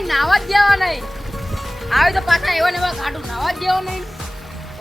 કોઈ નાવા જ દેવા નહીં. આવે તો પાછા એવા ને એવા કાઢું નાવા જ દેવા નહીં.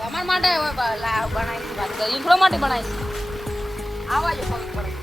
અમારા માટે હવે બ- બનાવી વાત કરી માટે બનાવી આવા જ ખબર પડે.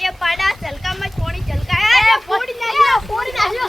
એ પાડા ચલકામાં છોડી ચલકાયા ફોડી નાખ્યો ફોડી નાખ્યો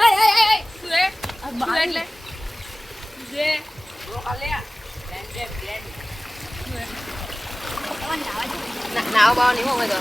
એ એ એ એ શું રે શું રે જે. રોકા લે જો હોય તો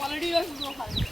પલડી ગયો શું ખાલી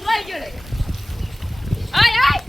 લઈ ગયો લે આય આય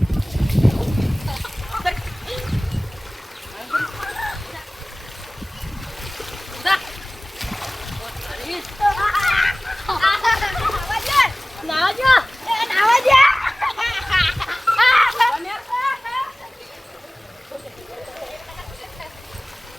નાવા જો નાવા જો એ નાવા જો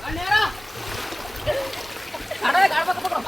અનેરો ગાડો ગાડો પકડો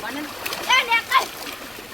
બને એ નેકલ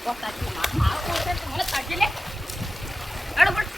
પોતાથી મારો પોતે મને તાજી લે ગાડો પણ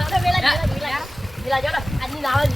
અરે વેલા વેલા વેલા વેલા જોડો આજની નાવા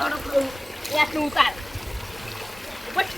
જ ગાડો ગાડો એ આટલું ઉતાર બસ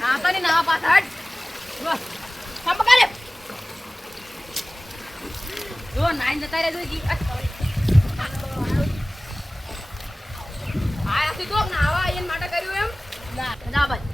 ના તો ની ના પાછા હટ જો કામ કરે જો નાઈન જતા રહેજો જી આ સીધો નાવા આયન માટે કર્યું એમ ના ના ભાઈ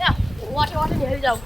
એ વાટે વાટે નેહરી જાવ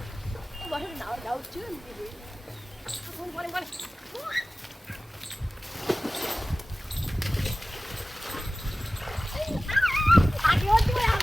વાટે નાવ જાવ છે ને કોણ કોણ કોણ આગે હો તું આગ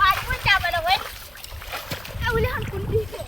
આગ પણ ચા બનો હોય આ ઉલે હન કુંડી છે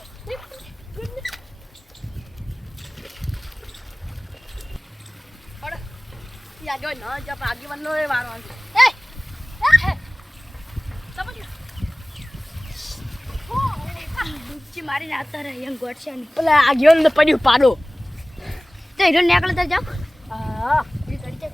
યા જો ન જપ આગેવાન નો એ વારો સમજ મારી નાતા રહી એમ ગોઠશે ને. પેલા આગેવાન ને પડ્યું પાડો. તો હીરો નેકળ તો જાવ હા તો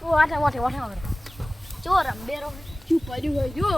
તું વાટે વાટે વાટે આવે ચોર અંબેરો શું પડ્યું હોય? જો.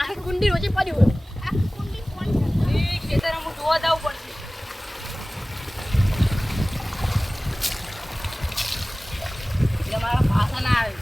આખી કુંડી રોજે પડ્યું હોય. આ કુંડી કોણ એ ખેતર હું જોવા જવું પડશે મારા ભાષા ના આવે.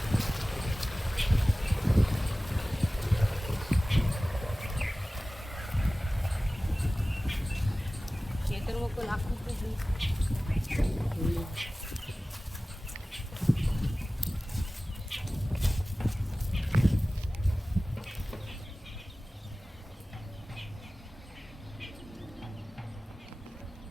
ખેતરમાં કોઈ નાખવું પડશે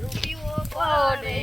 રૂપિયો પડે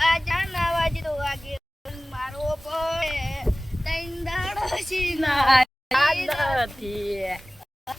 આ જાના તો વાગે મારો પડે તૈન દાડો સીના નથી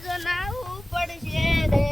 જનાવું પડશે રે.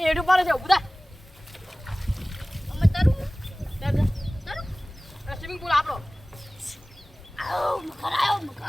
એડું પાડે છે ઊભા અમે તારું? તારું તારું સ્વિમિંગ પુલ આપણો. આવ મકર આવ મકર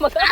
મગર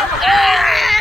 Ah!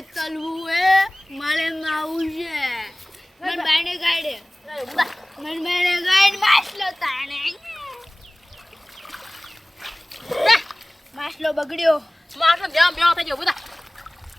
મારે તલવું હે મારે નાવું છે. મને બાયને ગાડે. મને બાયને ગાડ માસલો તાણે. માસલો બગડ્યો. માણસનો બેહો બેહો થઈ ગયો, થા.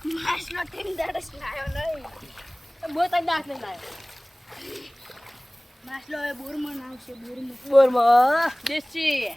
માસલો ટીમ દાડસ લાયો નહીં. બહુ તઈ દાંત નહીં લાયો. માસલો હવે બોરમાં આવશે બોરમાં. બોરમાં? દેશી.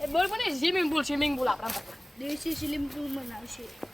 એ બોરમાં સ્વિમિંગ પુલ સ્વિમિંગ પુલ આપણા દેશી સ્વિમિંગ પૂલમાં નાવશે એ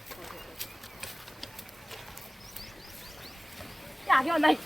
થઈ ગયો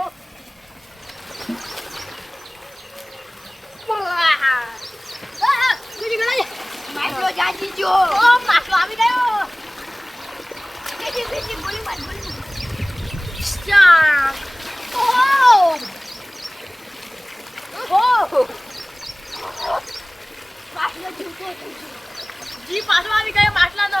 જી પાછો આવી ગયો માછલાનો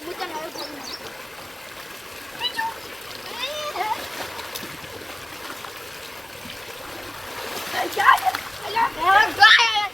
હું તને હવે ગોલી માર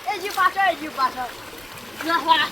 એ જી પાછો એ જી પાછો ના વાળા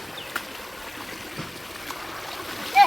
એ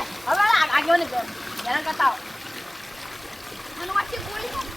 હવે આ આગળ ને કર હેરાન કરતા હો. મને વાંચી ગોલી માર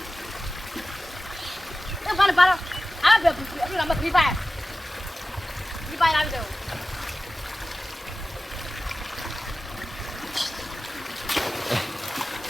એ ભાલો ભાલો આ બે આપણી number Free Fire Free Fire આવી ગયો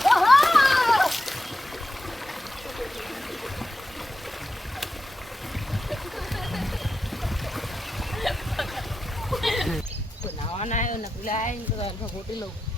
ઓહો તો નાવાના આવ્યો ને પેલા આવીને તો ખોટી લઉં તો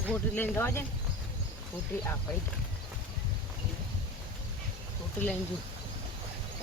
ખોટી લઈને જવા ને. આ આપણી ખોટી લઈને જો.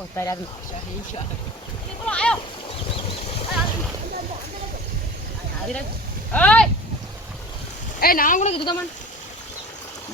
અત્યારે આ નાવશે એ છે આવ્યો આવી રહ્યો એ નામ કોને કીધું તમને?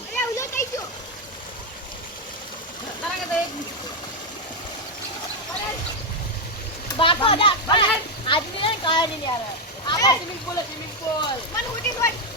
અરે ઉલો થઈ ગયો તારા કે બાપા. દા આદમી ને કાયા નહીં યાર આ સ્વિમિંગ પુલ સ્વિમિંગ પુલ મને ગઈ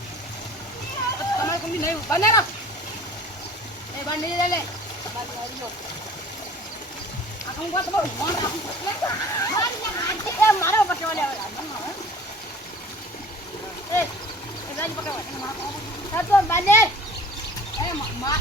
સોરી હમણાં આજી બેઠો આ એ બને તારી ઓ તારી ઓ તારી બને બને બને બને મન કાઢે તમે ઓ તારી આઈ યાર ઓ તારી બનેર તમારે કમી નહીં બનેર એ બંને લે લે આ કમ કો તમારું મન રાખું એ મારો પકડવા લેવા એ એ ગાડી પકડવા તો બંને એ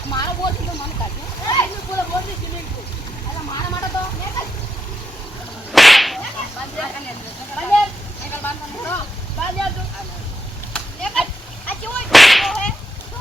મારો બોલ છે તો મને કાઢજો એ સ્વિમિંગ પૂલ બોલ